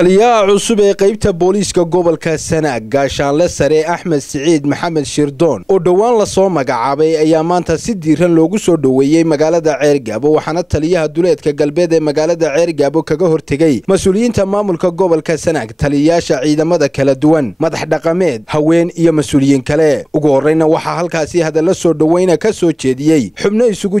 taliyaha cusub ee qaybta booliiska gobolka sanaag gaashaanle sare axmed siciid maxamed shirdoon oo dhowaan la soo magacaabay ayaa maanta si diiran loogu soo dhoweeyey magaalada ceergaabo waxaana taliyaha duleedka galbeed ee magaalada ceergaabo kaga hortegey mas'uuliyiinta maamulka gobolka sanaag taliyayaasha ciidamada kala duwan madax dhaqameed haween iyo mas'uuliyiin kale. Ugu horreyna waxaa halkaasi hadalla soo dhoweyna ka soo jeediyey xubno isugu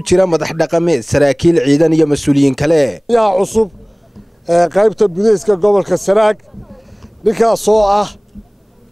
jira madax dhaqameed saraakiil ciidan iyo mas'uuliyiin kale qaybta buliiska gobolka sanaag ninkaasoo ah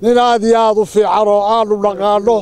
nin aad iyo aad u fiican oo aanu dhaqaanno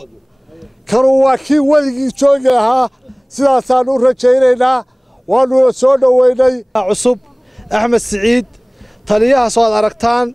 kanuu waa kii weligii joogi lahaa sidaasaannu u rajaynaynaa waannuna soo dhoweynay. Cusub axmed siciid taliyahaasoo aad aragtaan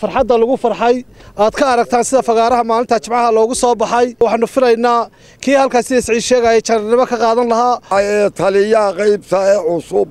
farxadda lagu farxay aad ka aragtaan sida fagaaraha maalinta jimcaha loogu soo baxay. Waxaanu filaynaa kii halkaas sida siciid sheegaya jarnimo ka qaadan lahaa. Ee taliyaha qaybta ee cusub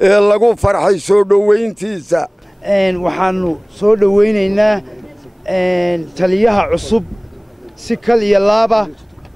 ee lagu farxay soo dhoweyntiisa. Waxaannu soo dhoweynaynaa taliyaha cusub. Si kal iyo laaba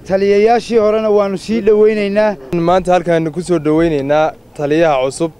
taliyayaashii horena waannu sii dhoweynaynaa maanta halkaannu ku soo dhoweynaynaa taliyaha cusub.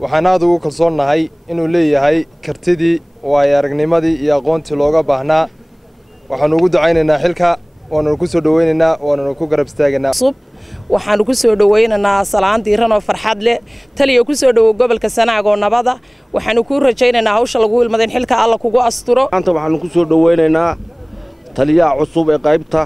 Waxaan aad ugu kalsoonnahay inuu leeyahay kartidii waayo aragnimadii iyo aqoontii looga baahnaa. Waxaannu ugu ducaynaynaa xilka waannu ku soo dhoweynaynaa waannu ku garab istaagaynaa waxaannu ku soo dhowaynaynaa salaan diiran oo farxad leh. Taliya ku soo dhowow gobolka sanaag oo nabada. Waxaannu kuu rajaynaynaa hawsha lagu ilmada in xilka alla kugu asturo. Maanta waxaannu ku soo dhowaynaynaa taliyaha cusub ee qaybta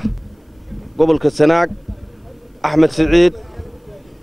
gobolka sanaag axmed siciid.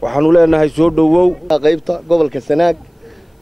Waxaannu leenahay soo dhowow. Qaybta gobolka sanaag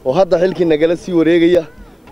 oo hadda xilkii nagala sii wareegaya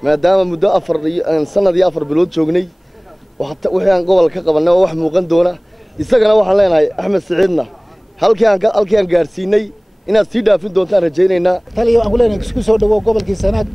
maadaama muddo afar sannad iyo afar bilood joognay wixii aan gobolka ka qabannay oo wax muuqan doona. Isagana waxaan leenahay axmed siciidna halkii aan gaadhsiinay inaad sii dhaafin doontaan rajaynaynaa. Taliya waxaan ku leenahay isku soo dhowow gobolkii sanaag.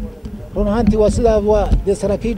Run ahaantii waa sidaa waa dee saraakiil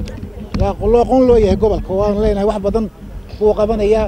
looqon loo yahay gobolka waan leenahay wax badan buu qabanayaa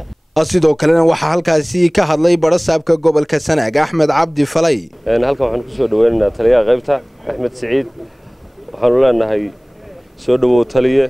sidoo kalena waxaa halkaasi ka hadlay barasaabka gobolka sanaag axmed cabdi falay. Halkan waxaanu ku soo dhoweynaynaa taliyaha qaybta axmed siciid waxaanu leenahay soo dhowow taliye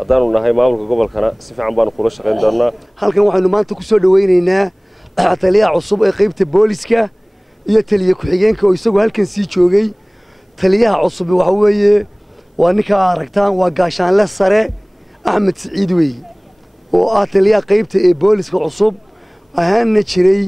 haddaanu nahay maamulka gobolkana si fiican baanu kula shaqayn doonnaa. Halkan waxaynu maanta ku soo dhoweynaynaa taliyaha cusub ee qaybta booliska iyo taliye ku-xigeenka oo isagu halkan sii joogay. Taliyaha cusub waxa weeye waa ninkaa aragtaan waa gaashaanle sare axmed siciid weeye oo ah taliyaha qaybta ee booliska cusub ahaanna jiray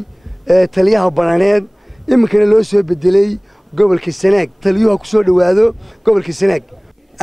taliyaha bananeed iminkana loo soo bedelay gobolka sanaag taliyuha ku soo dhowaado gobolka sanaag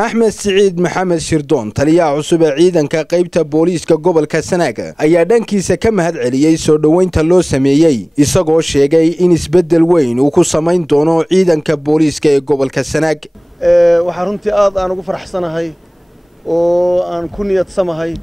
axmed siciid maxamed shirdoon taliyaha cusub ee ciidanka qaybta booliiska gobolka sanaag ayaa dhankiisa ka mahad celiyey soo dhoweynta loo sameeyey isagoo sheegay in isbeddel weyn uu ku samayn doono ciidanka booliiska ee gobolka sanaag. Waxaan runtii aad aan ugu faraxsanahay oo aan ku niyadsamahay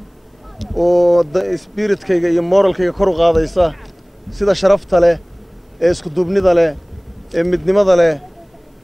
oo sbiritkayga iyo moralkayga kor u qaadaysa sida sharafta leh ee iskuduubnida leh ee midnimada leh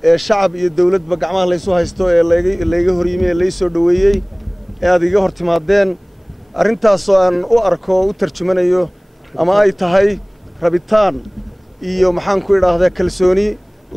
ee shacab iyo dawladba gacmaha laysu haysto ee layga hor yimi ee lay soo dhoweeyey ee aad iga hor timaadeen arrintaasoo aan u arko u tarjumanayo ama ay tahay rabitaan iyo maxaan ku idhaahdaa kalsooni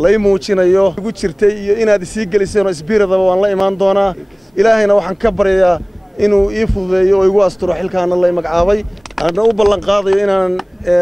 lay muujinayo igu jirtay iyo inaad isii geliseen oo isbiiradaba waan la imaan doonaa. Ilaahayna waxaan ka baryayaa inuu ii fududeeyo oo igu asturo xilkaana lay magacaabay aana u ballan qaadayo inaanan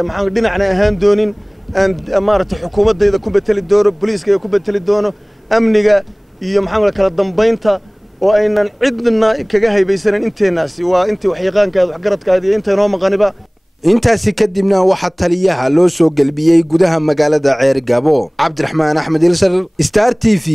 maxaan dhinacna ahaan doonin aan maaragtay xukuumaddayda ku beteli doono boliiskayga ku beteli doono amniga iyo maxaan kala dambaynta oo aynan cidna kaga haybaysanan inteennaasi waa intii waxyaqaankaada waxgaradkaada iyo intaynoo maqaniba. Intaasi kadibna waxaa taliyaha loo soo gelbiyey gudaha magaalada ceergaabo cabdiraxmaan axmed ilsar star t v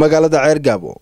magaalada ceergaabo